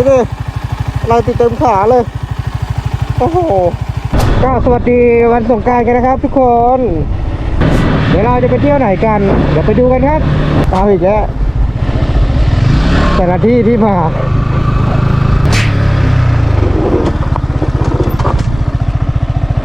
ดูดิอะไรติดเต็มขาเลย โอ้โหก็สวัสดีวันสงการกันนะครับ ทุกคน เดี๋ยวเราจะไปเที่ยวไหนกัน เดี๋ยวไปดูกันครับเอาอีกแล้วแต่ละที่ที่มา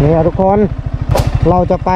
นี่ครับทุกคนเราจะไป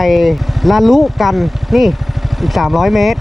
ลาลุกันนี่อีก 300 เมตร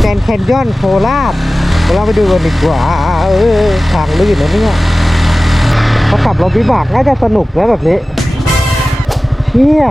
แกนแคนยอนโคราช เราไปดูกันดีกว่าเออทางลื่นนะเนี่ยพอขับรถวิบากน่าจะสนุกนะแบบนี้เชี่ย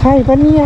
ใช่ปะเนี่ย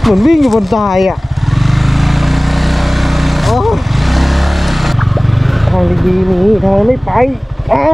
เหมือนวิ่งอยู่บนทรายอะโอ้ทางดีๆมีทำไมไม่ไปอะ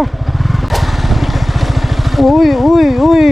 อุ้ยอุ้ยอุ้ย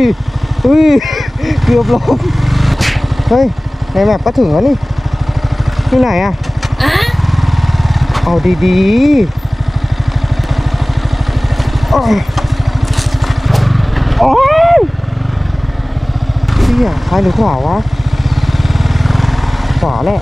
อุ้ยเกือบล้มเฮ้ยในแมปก็ถึงแล้วนี่ที่ไหนอะ เอาดีๆโอ้ยโอ้ยเชี่ยซ้ายหรือขวาวะ ขวาแหละ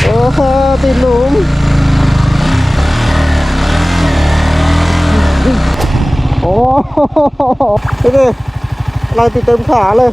เออติดหลุม โอ้โหดูดิอะไรติดเต็มขาเลย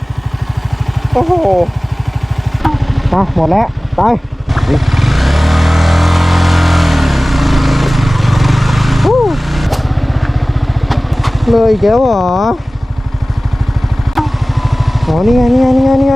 โอ้โหมาหมดแล้ว ไปฮู้ เลยอีกแล้วเหรออ๋อนี่ไงนี่ไงนี่ไงนี่ไง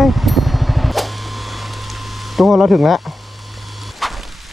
ตัวเราถึงแล้ว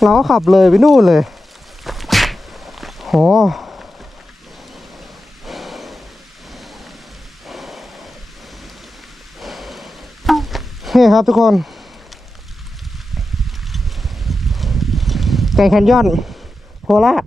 เราก็ขับเลยไปนู่นเลยโหนี่ครับทุกคนแกรนด์แคนยอนโคราช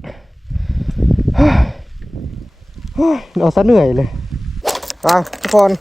เฮ้ยเอาซะเหนื่อยเลยไปทุกคน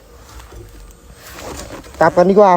กลับกันดีกว่า